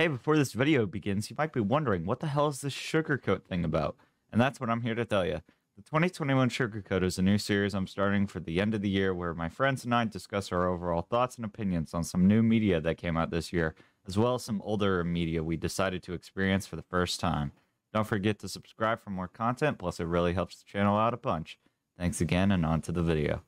Hey, before this video begins, you might be wondering, what the hell is this sugarcoat thing about? And that's what I'm here to tell you. The 2021 Sugarcoat is a new series I'm starting for the end of the year where my friends and I discuss our overall thoughts and opinions on some new media that came out this year, as well as some older media we decided to experience for the first time. Don't forget to subscribe for more content, plus it really helps the channel out a bunch. Thanks again, and on to the video.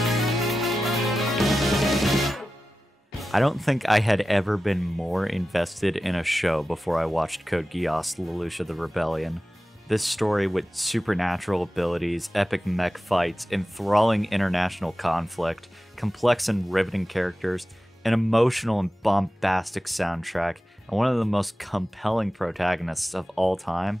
I don't think I had ever been more invested in a show before I watched Code Geass Lelouch of the Rebellion. This story with supernatural abilities, epic mech fights, enthralling international conflict, complex and riveting characters, an emotional and bombastic soundtrack, and one of the most compelling protagonists of all time,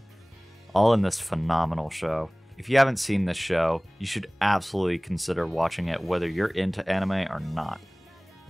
all in this phenomenal show. If you haven't seen this show, you should absolutely consider watching it whether you're into anime or not.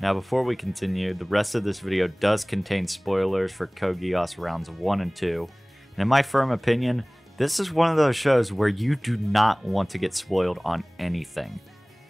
Now before we continue, the rest of this video does contain spoilers for Code Geass rounds 1 and 2, and in my firm opinion, this is one of those shows where you do not want to get spoiled on anything.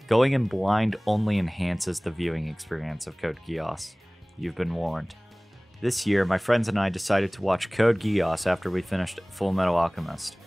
Going in blind only enhances the viewing experience of Code Geass. You've been warned. This year, my friends and I decided to watch Code Geass after we finished Full Metal Alchemist.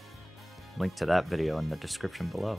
Link to that video in the description below.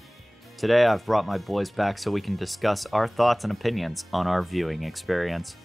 Today I've brought my boys back so we can discuss our thoughts and opinions on our viewing experience.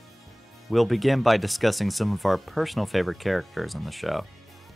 We'll begin by discussing some of our personal favorite characters in the show.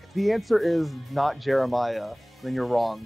If the answer is not Jeremiah, then you're wrong.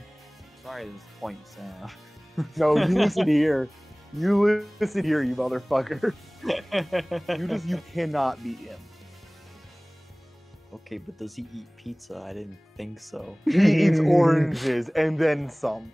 Sorry, this is point Sam. No, you listen here. You listen here, you motherfucker. You just you cannot beat him. okay, but does he eat pizza? I didn't think so. He eats oranges and then some.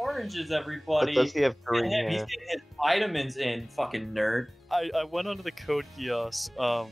He eats oranges, But everybody. does he have Get green him. He's hair? getting his vitamins in, fucking nerd. I, I went onto the Code Geass um,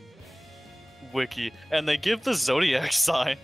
wiki, and they give the zodiac sign.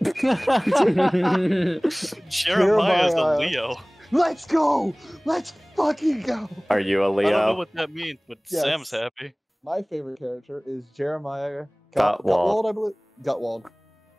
Jeremiah is a Jeremiah. Leo. Let's go! Let's fucking go! Are you a I don't know what that means, but Yes. Sam's happy. My favorite character is Jeremiah Gottwald. Gottwald, I believe. Gottwald.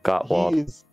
Gottwald. He is.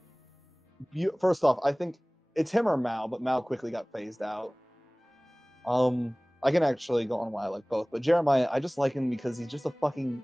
beau- First off, I think it's him or Mao, but Mao quickly got phased out. Um, I can actually go on why I like both, but Jeremiah, I just like him because he's just a fucking.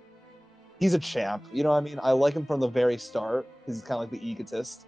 He's a champ. You know what I mean? I like him from the very start because he's kind of like the egotist.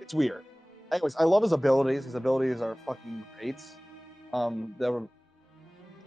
It's weird. Anyways, I love his abilities. His abilities are fucking great. Um, there were.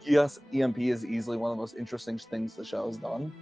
Yes, EMP is easily one of the most interesting things the show has done.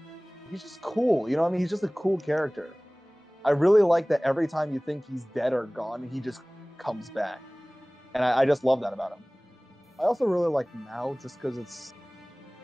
He's just cool. You know what I mean? He's just a cool character. I really like that every time you think he's dead or gone, he just comes back. And I, I just love that about him. I also really like Mao just because it's.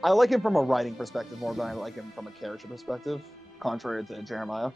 I like him from a writing perspective more than I like him from a character perspective, contrary to Jeremiah.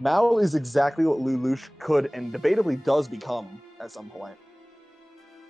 Mao is exactly what Lelouch could and debatably does become at some point.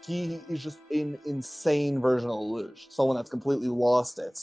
He is just an insane version of Lelouch, someone that's completely lost it.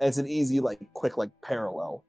And it's an easy, like, quick, like, parallel.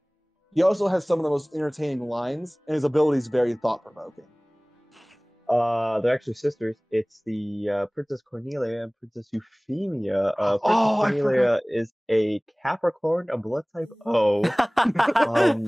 He also has some of the most entertaining lines, and his ability is very thought provoking. Uh, they're actually sisters. It's the uh, Princess Cornelia and Princess Euphemia. Uh, Princess Oh, Cornelia is a Capricorn, a blood type O. um,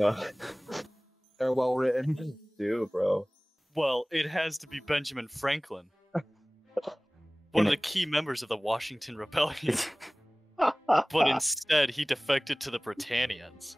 They're well written. do bro. Well, it has to be Benjamin Franklin, one of the key members of the Washington Rebellion. but instead, he defected to the Britannians.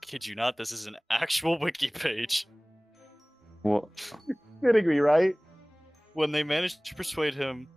Kid you not, this is an actual wiki page. Well, Kidding me, right? When they managed to persuade him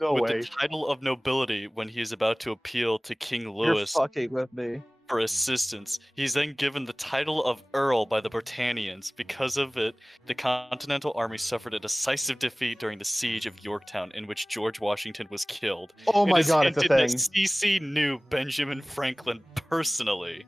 No with way. the title of nobility when he is about to appeal to King You're Louis fucking with me. for assistance. He's then given the title of Earl by the Britannians. Because of it, the Continental Army suffered a decisive defeat during the siege of Yorktown, in which George Washington was killed. Oh my is god, it's a hinted that thing. CC knew Benjamin Franklin personally.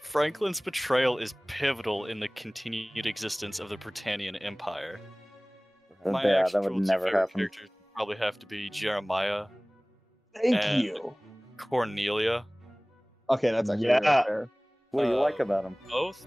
Franklin's betrayal is pivotal in the continued existence of the Britannian Empire. My yeah, actual that would never favorite happen. Characters would probably have to be Jeremiah, Thank and- you. Cornelia. Okay, that's actually Yeah. really fair. What do you like Uh, about him? Both.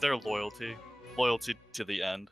Their loyalty, loyalty to the end.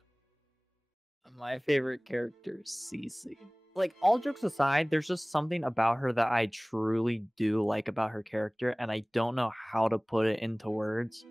My favorite character is CC. Like all jokes aside, there's just something about her that I truly do like about her character, and I don't know how to put it into words.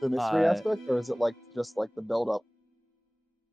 The mystery Uh, aspect, or is it like just like the build up?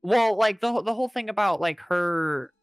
Well, like the whole- the whole thing about like her,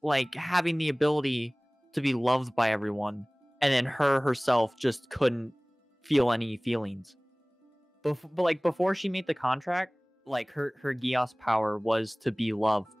like having the ability to be loved by everyone, and then her herself just couldn't feel any feelings. Bef- but like before she made the contract, like her her Geass power was to be loved,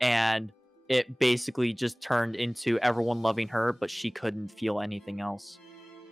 and it basically just turned into everyone loving her, but she couldn't feel anything else.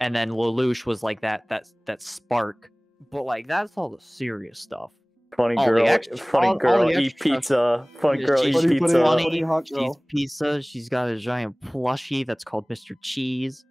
And then Lelouch was like that that that spark. But like that's all the serious stuff. Funny All girl, extra- funny all- all girl, the eat stuff. pizza. Funny girl, she's eat Funny, funny, pizza. funny. Funny, hot she's pizza. She's got a giant plushie that's called Mr. Cheese,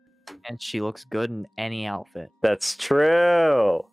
and she looks good in any outfit. That's true.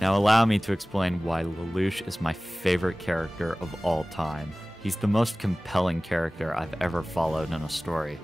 Now, allow me to explain why Lelouch is my favorite character of all time. He's the most compelling character I've ever followed in a story.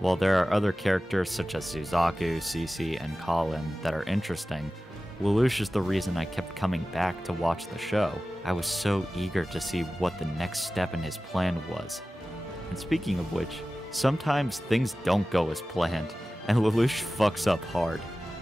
While there are other characters such as Suzaku, CC, and Kallen that are interesting, Lelouch is the reason I kept coming back to watch the show. I was so eager to see what the next step in his plan was. And speaking of which, sometimes things don't go as planned, and Lelouch fucks up hard.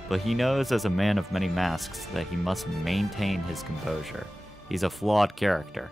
But he knows as a man of many masks that he must maintain his composure. He's a flawed character.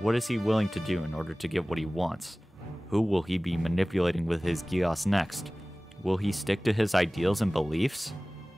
What is he willing to do in order to get what he wants? Who will he be manipulating with his Geass next? Will he stick to his ideals and beliefs?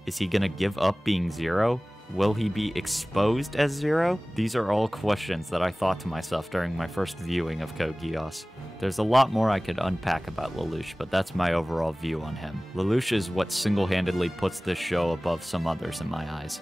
Is he gonna give up being Zero? Will he be exposed as Zero? These are all questions that I thought to myself during my first viewing of Code Geass. There's a lot more I could unpack about Lelouch, but that's my overall view on him. Lelouch is what single handedly puts this show above some others in my eyes.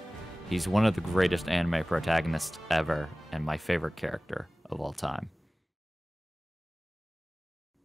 He's one of the greatest anime protagonists ever, and my favorite character of all time.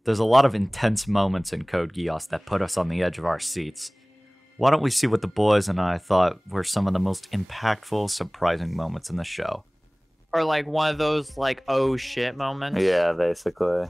There's a lot of intense moments in Code Geass that put us on the edge of our seats. Why don't we see what the boys and I thought were some of the most impactful, surprising moments in the show? Or like one of those like oh shit moments. Yeah, basically.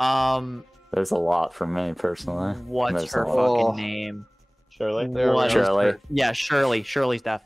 Um, There's a lot for me personally. what's There's her fucking Oh. name? Shirley. What Shirley. her- Yeah, Shirley. Shirley's death.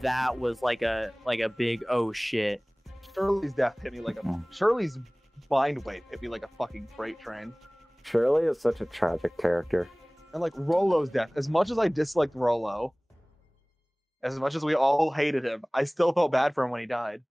That was like a like a big oh shit. Shirley's death hit me like a Mm. Shirley's mind weight hit me like a fucking freight train. Shirley is such a tragic character. And like Rolo's death, as much as I disliked Rolo, as much as we all hated him, I still felt bad for him when he died.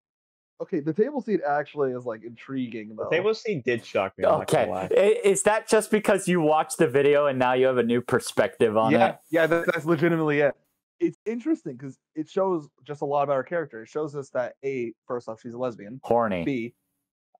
Okay, the table seat actually is like intriguing though. The table scene did shock me. I'm not gonna Okay, is that just because you watched the video and now you have a new perspective on yeah, it? yeah, that, that's legitimately it. It's interesting because it shows just a lot about her character. It shows us that a first off, she's a lesbian. Horny. B,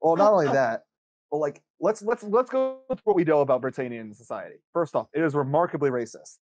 well, not only that, but like let's let's let's go with what we know about Britannian society. First off, it is remarkably racist.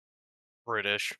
British.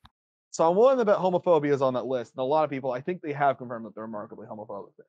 So I'm willing to bet homophobia is on that list, and a lot of people I think they have confirmed that they're remarkably homophobic there.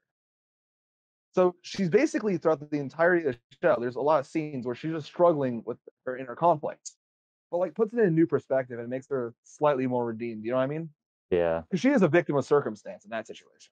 So she's basically throughout the entirety of the show. There's a lot of scenes where she's just struggling with her inner conflicts, but like puts it in a new perspective and makes her slightly more redeemed. You know what I mean? Yeah. Because she is a victim of circumstance in that situation.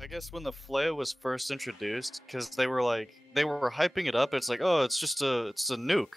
I guess when the Flea was first introduced, because they were like they were hyping it up. It's like, oh, it's just a it's a nuke,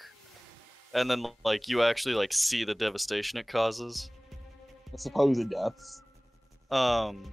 and then like you actually like see the devastation it causes. The supposed deaths. Um,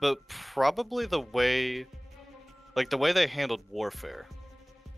but probably the way, like the way they handled warfare.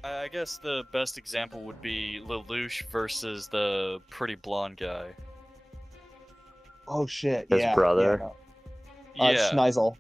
I I guess the best example would be Lelouch versus the pretty blonde guy. Oh shit! His yeah, brother. Yeah, no. uh, yeah, Schneizel.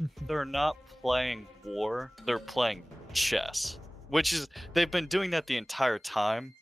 they're not playing war; they're playing chess. Which is they've been doing that the entire time,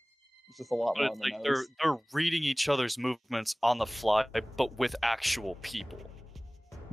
It's just a lot but more it's like they're they're reading each other's movements on the fly, but with actual people.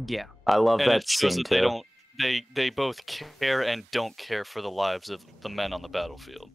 Yeah. I love and that it shows scene that they too. don't they they both care and don't care for the lives of the men on the battlefield.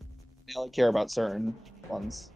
They only care about certain ones.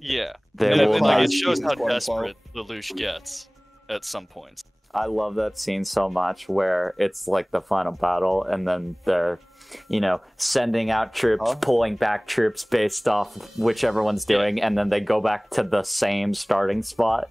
Yeah, They and, and, like, it shows how quote, unquote. desperate Lelouch gets at some points. I love that scene so much where it's like the final battle and then they're, you know, sending out troops, Huh? pulling back troops based off whichever one's Yeah. doing, and then they go back to the same starting spot.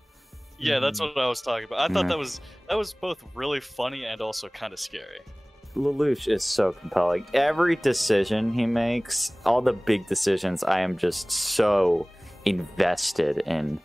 Yeah, that's Mm-hmm. what I was talking about. I thought Mhm. that was that was both really funny and also kind of scary. Lelouch is so compelling. Every decision he makes, all the big decisions, I am just so invested in.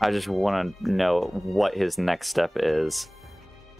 I just want to know what his next step is.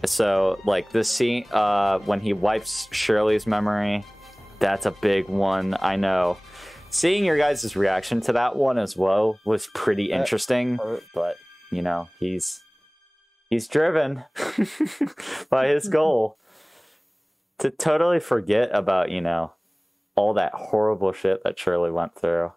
So, like this scene, uh, when he wipes Shirley's memory, that's a big one. I know. Seeing your guys' reaction to that one as well was pretty interesting, Or- but you know, he's he's driven by his goal to totally forget about, you know, all that horrible shit that Shirley went through.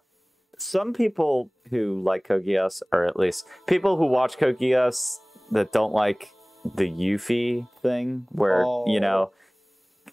Some people who like Geass, or at least people who watch Geass that don't like the Yuffie thing, where you Oh. know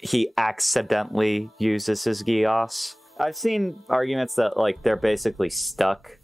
he accidentally uses his Geass. I've seen arguments that like they're basically stuck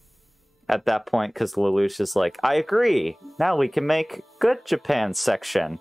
at that point because Lelouch is like, I agree. Now we can make good Japan section.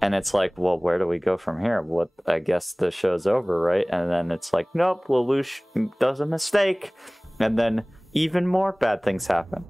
And it's like, well, where do we go from here? What I guess the show's over, right? And then it's like, nope, Lelouch does a mistake. And then even more bad things happen.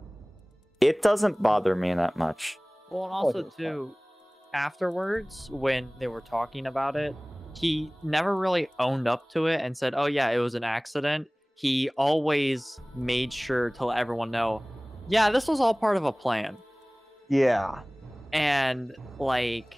It doesn't bother me that much. Well, and Oh, also was too, afterwards when they were talking about it, he never really owned up to it and said, "Oh yeah, it was an accident." He always made sure to let everyone know, "Yeah, this was all part of a plan." Yeah. And like,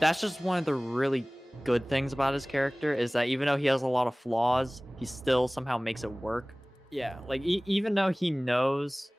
that's just one of the really good things about his character is that even though he has a lot of flaws, he still somehow makes it work. Yeah, like e- even though he knows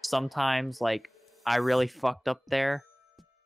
sometimes like I really fucked up there,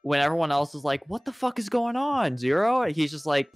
when everyone else is like, "What the fuck is going on, Zero? He's just like,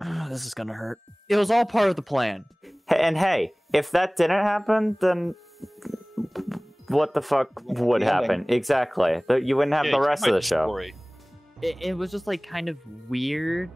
"Ah, "This is gonna hurt." It was all part of the plan. And hey, if that didn't happen, then what the fuck would the ending? happen? Exactly. You wouldn't have Yeah, the rest of the show. story. it, it was just like kind of weird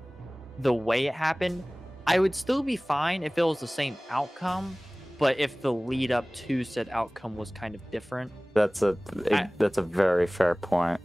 the way it happened. I would still be fine if it was the same outcome, but if the lead up to said outcome was kind of different. That's a I- that's a very fair point.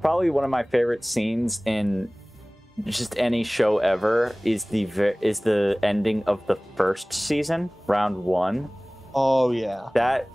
Probably one of my favorite scenes in just any show ever is the is the ending of the first season, round one. Oh yeah. That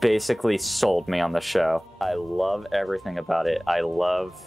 basically sold me on the show. I love everything about it. I love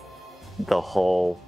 the whole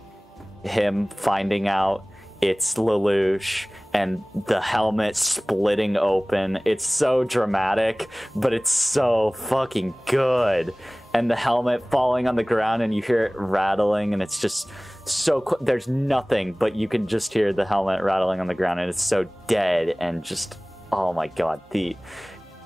him finding out it's Lelouch and the helmet splitting open. It's so dramatic, but it's so fucking good. And the helmet falling on the ground and you hear it rattling and it's just so qu- there's nothing but you can just hear the helmet rattling on the ground and it's so dead and just oh my god the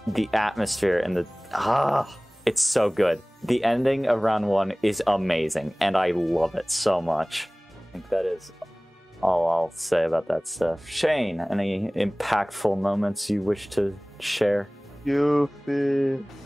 the atmosphere and the ah it's so good. The ending of round one is amazing and i love it so much. I think that is all i'll say about that stuff. Shane any impactful moments you wish to share? Yuffie.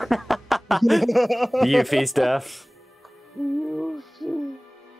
yuffie stuff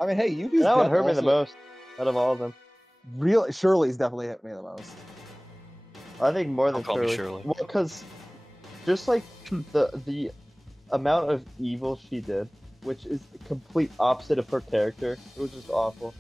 I mean, hey, Yuffie's That one death hurt me the most out of all of them. Really, Shirley's definitely hit me the most. I think more than Don't call me Shirley. Shirley. Well, because just like hmm. the the amount of evil she did, which is the complete opposite of her character, it was just awful.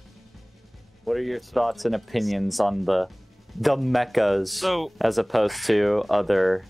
what are your thoughts and opinions on the the mechas So as opposed to other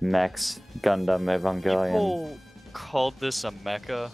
mechs gundam evangelion people called this a mecha,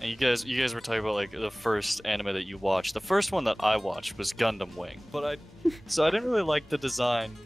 and you guys, you guys were talking about like the first anime that you watched. The first one that I watched was Gundam Wing, but I, so I didn't really like the design,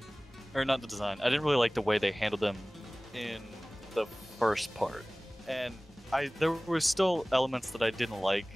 or not the design. I didn't really like the way they handled them in the first part, and I there were still elements that I didn't like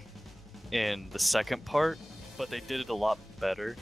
in the second part, but they did it a lot better.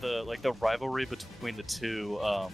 The like the rivalry between the two um,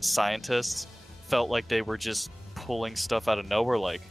scientists felt like they were just pulling stuff out of nowhere like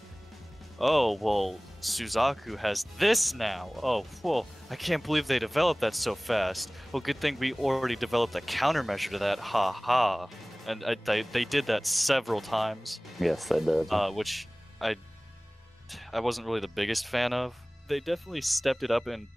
oh well suzaku has this now. Oh well i can't believe they developed that so fast. Well good thing we already developed a countermeasure to that. Ha ha. And I, they, they did that several times. Yes they did. Uh, which I I wasn't really the biggest fan of. They definitely stepped it up in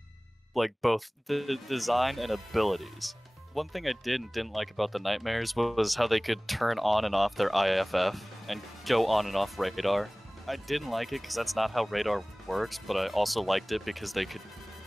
like both the design and abilities. One thing I did and didn't like about the nightmares was how they could turn on and off their IFF and go on and off radar. I didn't like it because that's not how radar works, but I also liked it because they could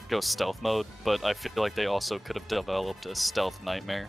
go stealth mode. But I feel like they also could have developed a stealth nightmare.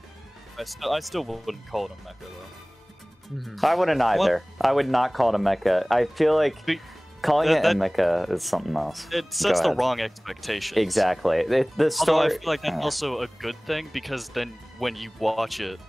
I still I still wouldn't call it a mecha though. I wouldn't either. I would not call it a mecha. I feel like Be- calling that- it a mecha is something else. It sets the wrong expectations. Exactly. It, the Although I feel like that's uh, also a good thing because then when you watch it,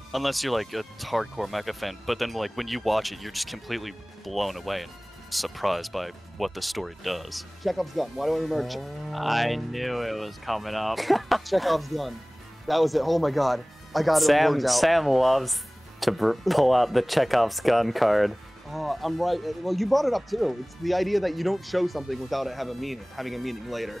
unless you're like a hardcore mecha fan, but then like when you watch it, you're just completely blown away and surprised by what the story does. Chekhov's gun. Why do I remember Che- I knew it was coming up. Chekhov's gun? That was it. Oh my god, I got it. Sam out. Sam loves to br- pull out the Chekhov's gun card. Oh, I'm right. Uh, Well, you brought it up too. It's the idea that you don't show something without it have a meaning, having a meaning later,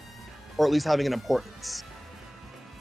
or at least having an importance.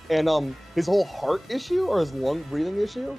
and um his whole heart issue or his lung breathing issue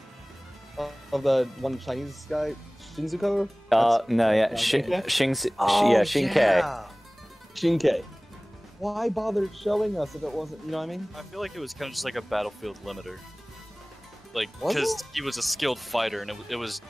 uh, of the one Chinese guy Shinzuko Uh, That's- no, yeah, that's Shin, okay. Shing's, Oh, yeah, Xingke. Xingke. Why bother showing us if it wasn't? You know what I mean? I feel like it was kind of just like a battlefield limiter. Like, because he was a skilled fighter, and it, it was.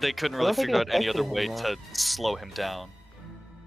They couldn't really figure out any other way to slow him down.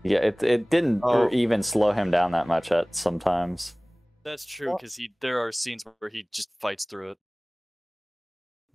Yeah, it it didn't Oh. even slow him down that much at sometimes. That's true, Well- because he there are scenes where he just fights through it.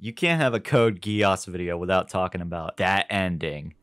You can't have a Code Geass video without talking about that ending.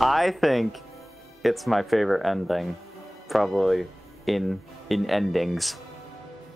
I think it's my favorite ending, probably in in endings.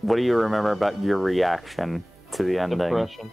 What do you remember about your reaction to the ending? Depression.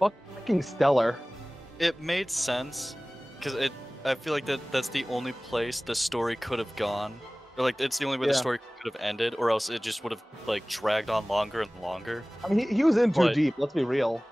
Fucking stellar. It made sense, because it. I feel like that that's the only place the story could have gone, or like it's the only way the story could have ended, or else it just would have like dragged on longer and longer. I mean, he, he was in too But- deep. Let's be real.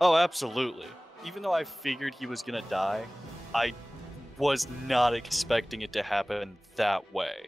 Oh, absolutely. Even though I figured he was gonna die, I was not expecting it to happen that way.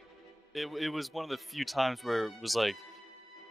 It, it was one of the few times where it was like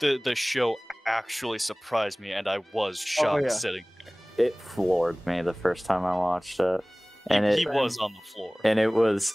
the the show actually surprised me, and I was oh, shocked yeah. sitting. It floored me the first time I watched it, He, and it he was on the floor. and it was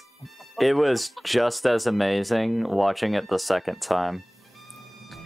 it was just as amazing watching it the second time.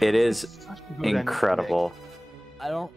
It is Such a good ending. incredible. I don't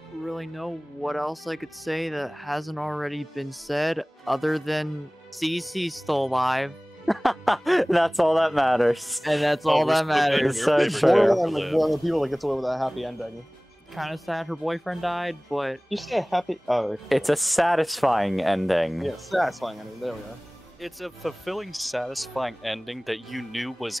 really know what else I could say that hasn't already been said other than CC's still alive, That's all that matters. and that's Oh, all we're that matters. It's so true. favorite We're one, of the- one of the people that gets away with a happy ending. Kind of sad her boyfriend died, but You say happy. Oh, It's a satisfying ending. Yeah, satisfying ending. There we go. It's a fulfilling, satisfying ending that you knew was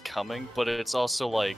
coming, but it's also like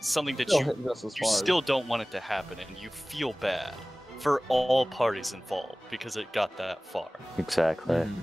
something that Still you hitting just as you still don't want it to happen, and you feel bad for all parties involved because it got that far. Exactly. Mhm.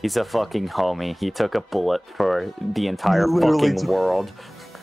He's a fucking homie. He took a bullet for the entire literally fucking world.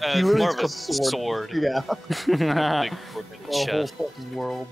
Uh, He really more of a a sword. sword. Yeah. Big the The whole chest. fucking world.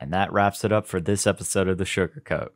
And that wraps it up for this episode of The Sugar Coat.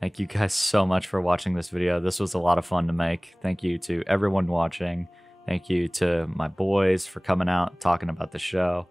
Thank you guys so much for watching this video. This was a lot of fun to make. Thank you to everyone watching. Thank you to my boys for coming out talking about the show.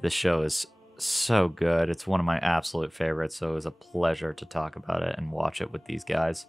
This show is so good. It's one of my absolute favorites, so it was a pleasure to talk about it and watch it with these guys.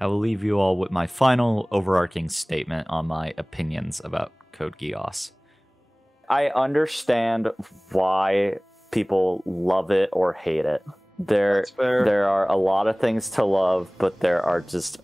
I will leave you all with my final overarching statement on my opinions about Code Geass. I understand why people love it or hate it. There there are a lot of things to love, but there are just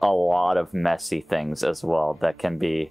a lot of messy things as well that can be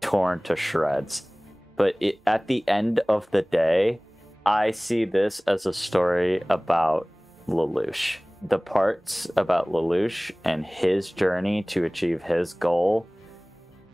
torn to shreds. But it, at the end of the day, I see this as a story about Lelouch. The parts about Lelouch and his journey to achieve his goal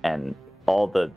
and all the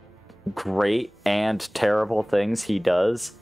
great and terrible things he does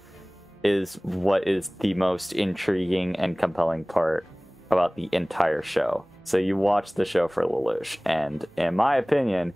is what is the most intriguing and compelling part about the entire show. So you watch the show for Lelouch, and in my opinion,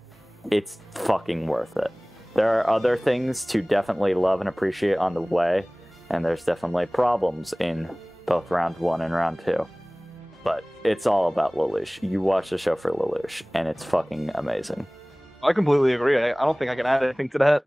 it's fucking worth it. There are other things to definitely love and appreciate on the way, and there's definitely problems in both round one and round two. But it's all about Lelouch. You watch the show for Lelouch, and it's fucking amazing. I completely agree. I, I don't think I can add anything to that.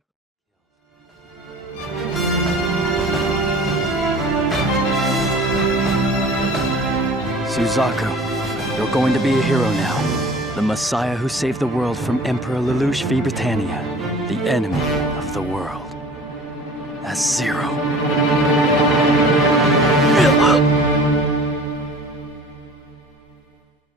Suzaku, you're going to be a hero now. The Messiah who saved the world from Emperor Lelouch V. Britannia, the enemy of the world. That's zero.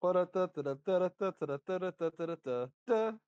Ba-da-da-da-da-da-da-da-da-da-da-da.